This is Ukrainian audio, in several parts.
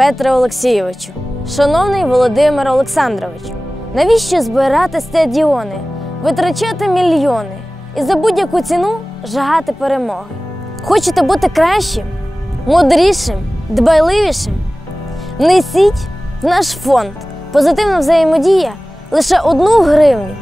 Петре Олексійовичу, шановний Володимир Олександровичу, навіщо збирати стадіони, витрачати мільйони і за будь-яку ціну жагати перемоги? Хочете бути кращим, мудрішим, дбайливішим? Внесіть в наш фонд позитивна взаємодія лише одну гривню.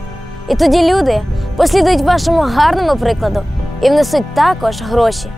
І тоді люди послідують вашому гарному прикладу і внесуть також гроші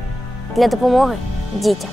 для допомоги дітям.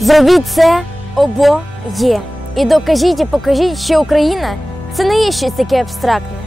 Зробіть це обоє. І докажіть і покажіть, що Україна це не є щось таке абстрактне,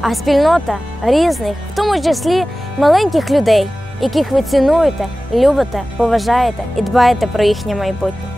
а спільнота різних, в тому числі маленьких людей, яких ви цінуєте, любите, поважаєте і дбаєте про їхнє майбутнє.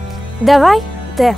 Давайте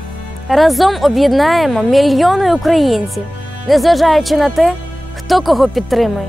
разом об'єднаємо мільйони українців, незважаючи на те, хто кого підтримує.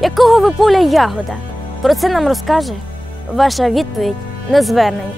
Якого ви поля ягода? Про це нам розкаже ваша відповідь на звернення.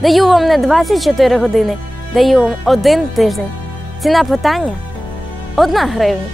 Даю вам не 24 години, даю вам один тиждень. Ціна питання одна гривня.